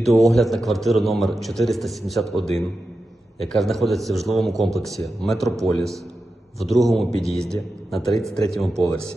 Відеоогляд на квартиру номер 471, яка знаходиться в житловому комплексі Метрополіс в другому під'їзді на 33 му поверсі.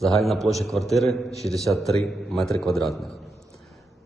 Загальна площа квартири 63 метри квадратних.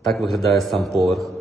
Так виглядає сам поверх.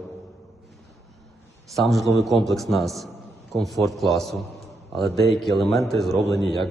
Сам житловий комплекс нас комфорт класу, але деякі елементи зроблені як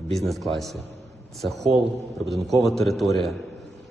в бізнес-класі. Це хол, прибудинкова територія,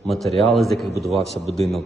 матеріали, з яких будувався будинок.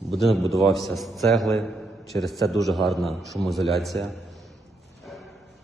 Будинок будувався з цегли, через це дуже гарна шумоізоляція.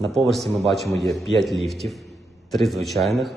На поверсі ми бачимо є 5 ліфтів, 3 звичайних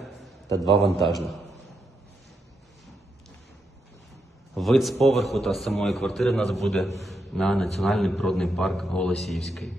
та 2 вантажних. Вид з поверху та з самої квартири у нас буде на Національний природний парк Голосіївський.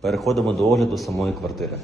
Переходимо до огляду самої квартири.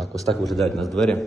Так, ось так виглядають у нас двері.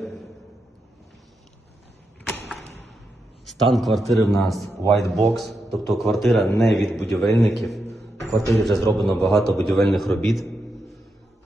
Стан квартири в нас white box, тобто квартира не від будівельників. В квартирі вже зроблено багато будівельних робіт.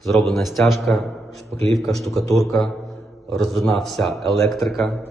Зроблена стяжка, шпаклівка, штукатурка, роздана вся електрика,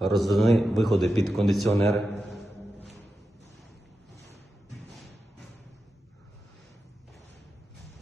роздані виходи під кондиціонери.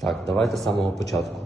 Так, давайте з самого початку.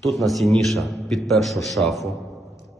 Тут у нас є ніша під першу шафу.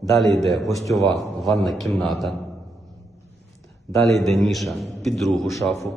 Далі йде гостьова ванна кімната. Далі йде ніша під другу шафу.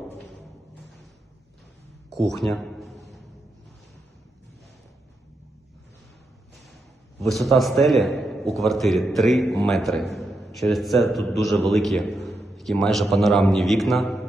Кухня. Висота стелі у квартирі 3 метри. Через це тут дуже великі, такі майже панорамні вікна.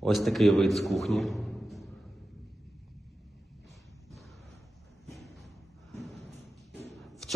Ось такий вид з кухні.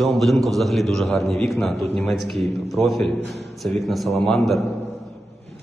Цьому будинку взагалі дуже гарні вікна. Тут німецький профіль, це вікна Саламандр.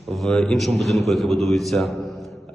В іншому будинку, який будується,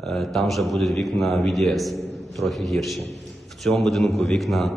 е, там вже будуть вікна VDS, трохи гірші. В цьому будинку вікна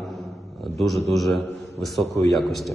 дуже-дуже високої якості.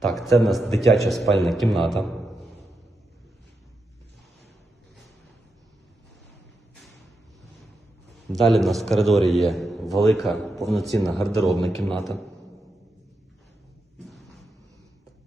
Так, це в нас дитяча спальна кімната. Далі в нас в коридорі є велика повноцінна гардеробна кімната.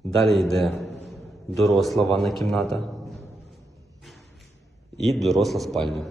Далі йде доросла ванна кімната і доросла спальня.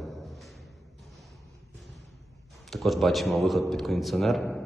Також бачимо виход під кондиціонер.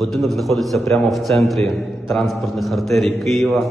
Будинок знаходиться прямо в центрі транспортних артерій Києва.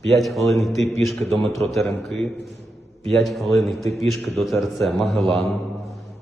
5 хвилин йти пішки до метро Теремки, 5 хвилин йти пішки до ТРЦ Магелан,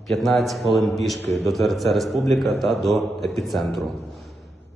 15 хвилин пішки до ТРЦ Республіка та до епіцентру.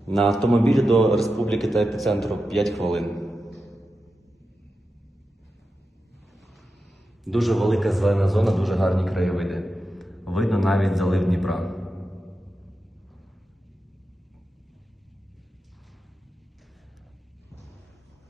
На автомобілі до Республіки та епіцентру 5 хвилин. Дуже велика зелена зона, дуже гарні краєвиди. Видно навіть залив Дніпра.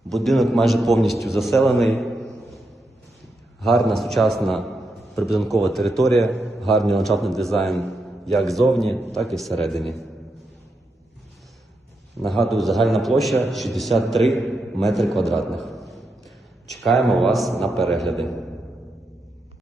Будинок майже повністю заселений. Гарна сучасна прибудинкова територія, гарний ландшафтний дизайн як ззовні, так і всередині. Нагадую, загальна площа 63 метри квадратних. Чекаємо вас на перегляди.